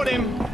Load him.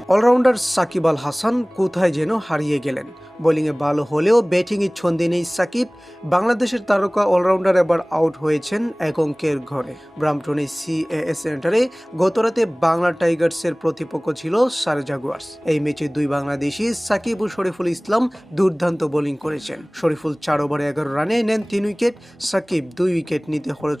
Allrounder Shakib Al Hasan কোথায় যেন হারিয়ে গেলেন। বোলিংয়ে ভালো হলেও ব্যাটিংয়ে ছন্দে নেই সাকিব। বাংলাদেশের তারকা অলরাউন্ডার এবার আউট হয়েছেন এক অঙ্কের ঘরে। ব্রামটনের সিএএস সেন্টারে গতরাতে বাংলা টাইগার্সের প্রতিপক্ষ ছিল সারে জাগুয়ার্স। এই ম্যাচে দুই বাংলাদেশি সাকিব ও শরীফুল ইসলাম দুর্দান্ত বোলিং করেছেন। শরীফুল চার ওভারে এগারো রানে নেন তিন উইকেট। সাকিব দুই উইকেট নিতে খরচ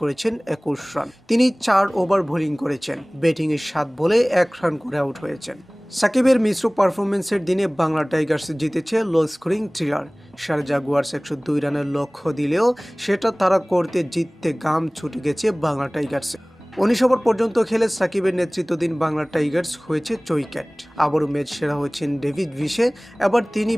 করেছেন একুশ রান। তিনি চার ওভার বোলিং করেছেন। ব্যাটিংয়ে সাত বলে এক রান করে আউট হয়েছেন। সাকিবের মিশ্র পারফরমেন্সের দিনে বাংলা টাইগার্স জিতেছে লো স্কোরিং থ্রিলার। সার জাগুয়ার্স একশো দুই রানের লক্ষ্য দিলেও সেটা তারা করতে জিততে গাম ছুটে গেছে বাংলা টাইগার্সে। উনিশ ওভার পর্যন্ত খেলে সাকিবের নেতৃত্বাধীন বাংলা টাইগার্স হয়েছে চৌইক্যাট আবারও ম্যাচ সেরা হয়েছেন ডেভিড ভিসে। এবার তিনি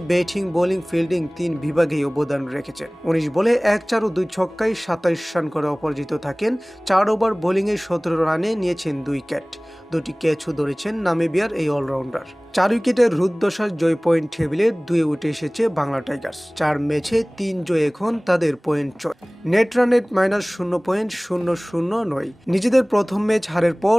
ব্যাটিং, বোলিং, ফিল্ডিং তিন বিভাগেই অবদান রেখেছেন। উনিশ বলে এক চার ও দুই ছক্কায় সাতাইশ রান করে অপরাজিত থাকেন। চার ওভার বোলিংয়ে সতেরো রানে নিয়েছেন দুই ক্যাট দুটি ক্যাচও ধরেছেন নামিবিয়ার এই অলরাউন্ডার। চার উইকেটের রুদ্ধশ্বাস জয় পয়েন্ট টেবিলে দুই উঠে এসেছে বাংলা টাইগার্স। চার ম্যাচে তিন জয় এখন তাদের পয়েন্ট ছয়। নেট রানের মাইনাস শূন্য পয়েন্ট শূন্য শূন্য নয়। নিজেদের প্রথম ম্যাচ হারের পর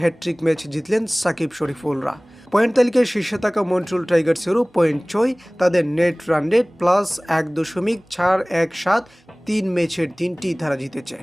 হ্যাট্রিক ম্যাচ জিতলেন সাকিব শরীফুলরা। পয়েন্ট তালিকায় শীর্ষে থাকা মন্ট্রুল টাইগার্সেরও পয়েন্ট ছয়। তাদের নেট রান রেট প্লাস এক দশমিক চার এক সাত তিন ম্যাচের তিনটি তারা জিতেছে।